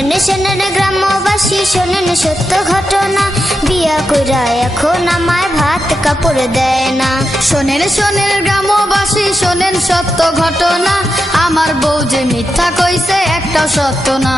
শোনেন শোনেন গ্রামবাসী শোনেন সত্য ঘটনা। বিয়া কইরা এখন আমায় ভাত কাপড় দেয় না। শোনেন শোনেন গ্রামবাসী শোনেন সত্য ঘটনা। আমার বউ যে মিথ্যা কইছে একটা সত্য না।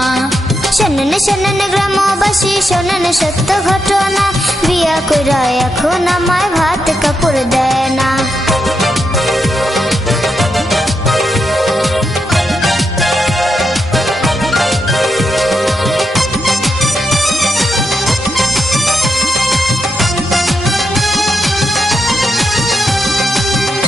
শোনেন শোনেন গ্রামবাসী শোনেন সত্য ঘটনা। বিয়া কইরা এখন আমায় ভাত কাপড় দেয়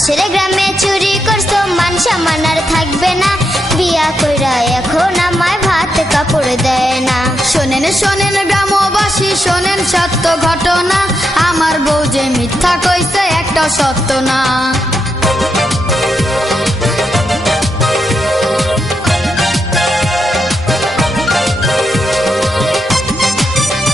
পাশের গ্রামে চুরি করছ, মান সামান আর থাকবে না। বিয়া কইরা এখন আমায় ভাত কাপড় দেয় না। শোনেন শোনেন গ্রামবাসী, শোনেন সত্য ঘটনা। আমার বউ যে মিথ্যা কইছে, একটা সত্য না।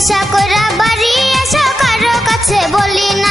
নেশা কইরা বাড়ি এসো কারও কাছে বলি না।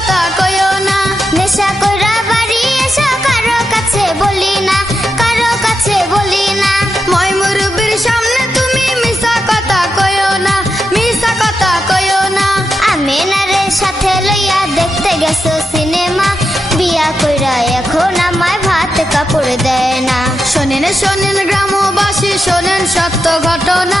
কাপড় দেয় না। শোনেন শোনেন গ্রামবাসী, শোনেন সত্য ঘটনা।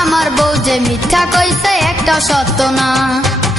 আমার বউ যে মিথ্যা কইছে, একটা সত্য না।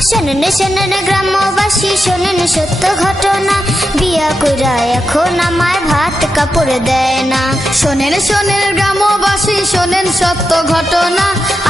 শোনেন শোনেন গ্রামবাসী, শোনেন সত্য ঘটনা। বিয়া কইরা এখন আমায় ভাত কাপড় দেয় না। শোনেন শোনেন গ্রামবাসী, শোনেন সত্য ঘটনা।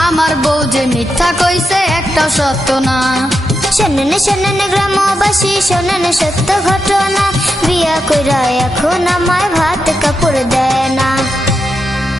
আমার বউ যে মিথ্যা কইছে, একটা সত্য না। শোনেন শোনেন গ্রামবাসী শোনেন সত্য ঘটনা। বিয়া কইরা এখন আমায় ভাত কাপড় দেয় না।